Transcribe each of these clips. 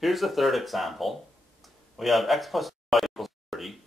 Here's the third example. We have x plus y equals 30,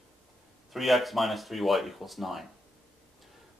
3x minus 3y equals 9.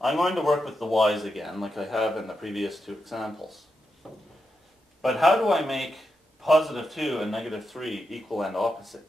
I'm going to work with the y's again, like I have in the previous two examples. But how do I make positive 2 and negative 3 equal and opposite?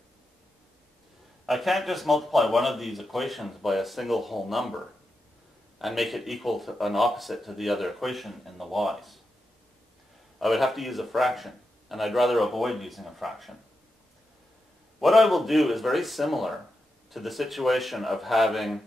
I can't just multiply one of these equations by a single whole number and make it equal to an opposite to the other equation in the y's. I would have to use a fraction, and I'd rather avoid using a fraction. What I will do is very similar to the situation of having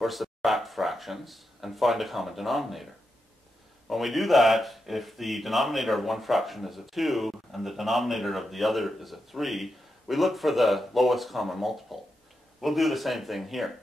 or subtract fractions and find a common denominator. When we do that, if the denominator of one fraction is a 2 and the denominator of the other is a 3, we look for the lowest common multiple. We'll do the same thing here.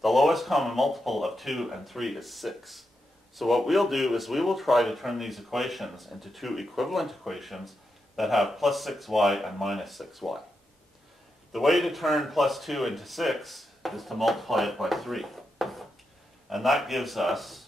The lowest common multiple of 2 and 3 is 6. So what we'll do is we will try to turn these equations into two equivalent equations that have plus 6y and minus 6y. The way to turn plus 2 into 6 is to multiply it by 3. And that gives us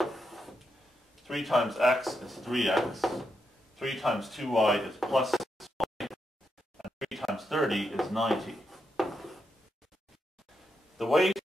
3 times x is 3x, 3 times 2y is plus 6y, and 3 times 30 is 90. The way to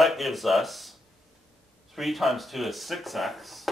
That gives us 3 times 2 is 6x,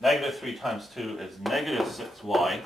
negative 3 times 2 is negative 6y,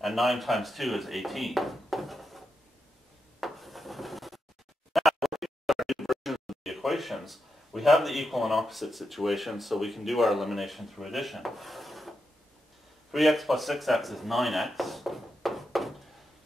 and 9 times 2 is 18. Now, of the equations, we have the equal and opposite situation, so we can do our elimination through addition. 3x plus 6x is 9x.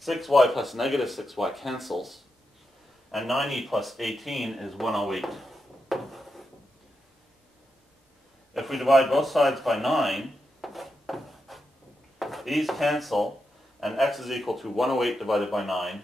6y plus negative 6y cancels. And 90 plus 18 is 108. If we divide both sides by 9, these cancel, and x is equal to 108 divided by 9,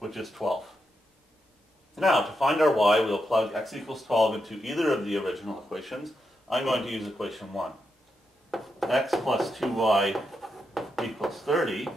which is 12. Now, to find our y, we'll plug x equals 12 into either of the original equations. I'm going to use equation 1. x plus 2y equals 30.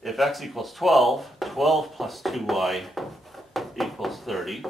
If x equals 12, 12 plus 2y equals 30.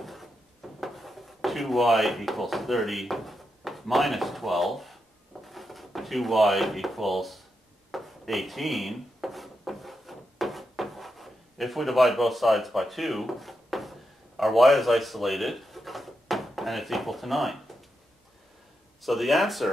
2y equals 30 minus 12. 2y equals 18. If we divide both sides by 2, our y is isolated, and it's equal to 9. So the answer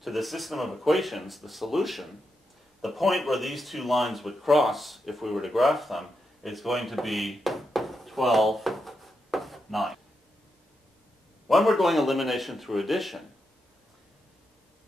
to the system of equations, the solution, the point where these two lines would cross if we were to graph them, is going to be 12, 9. When we're doing elimination through addition,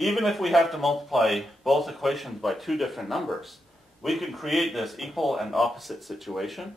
even if we have to multiply both equations by two different numbers, we can create this equal and opposite situation,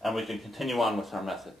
and we can continue on with our method.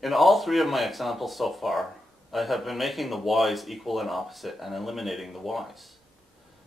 In all three of my examples so far, I have been making the y's equal and opposite and eliminating the y's.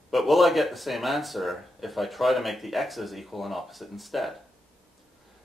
But will I get the same answer if I try to make the x's equal and opposite instead?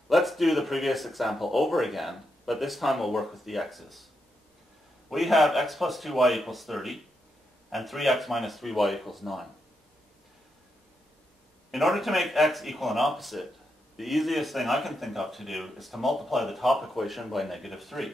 Let's do the previous example over again, but this time we'll work with the x's. We have x plus 2y equals 30, and 3x minus 3y equals 9. In order to make x equal and opposite, the easiest thing I can think of to do is to multiply the top equation by negative 3.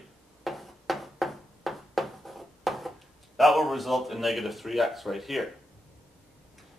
That will result in negative 3x right here.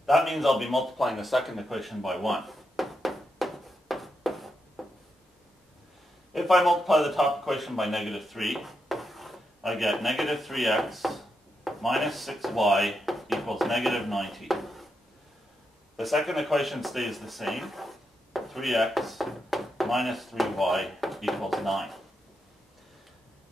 That means I'll be multiplying the second equation by 1. If I multiply the top equation by negative 3, I get negative 3x minus 6y equals negative 90. The second equation stays the same. 3x minus 3y equals 9.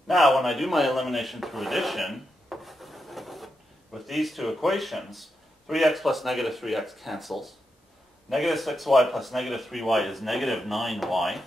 Now, when I do my elimination through addition, with these two equations, 3x plus negative 3x cancels. Negative 6y plus negative 3y is negative 9y.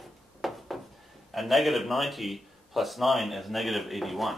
And negative 90 plus 9 is negative 81.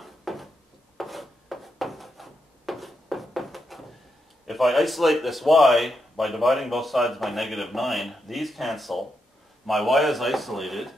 If I isolate this y by dividing both sides by negative 9, these cancel. My y is isolated,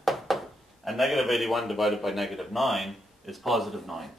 and negative 81 divided by negative 9 is positive 9.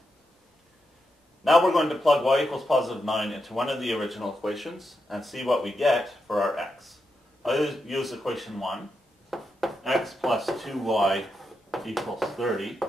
Now we're going to plug y equals positive 9 into one of the original equations and see what we get for our x. I'll use equation 1. x plus 2y equals 30.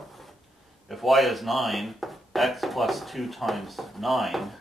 If y is 9, x plus 2 times 9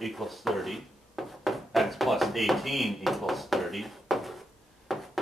equals 30. x plus 18 equals 30.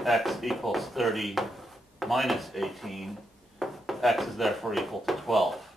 x equals 30 minus 18. x is therefore equal to 12.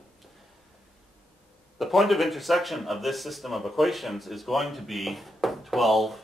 The point of intersection of this system of equations is going to be 12,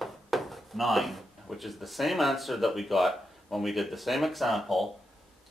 9, which is the same answer that we got when we did the same example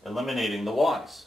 eliminating the y's.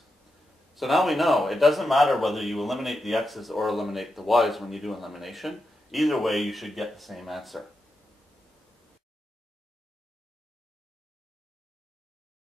So now we know it doesn't matter whether you eliminate the x's or eliminate the y's when you do elimination. Either way you should get the same answer.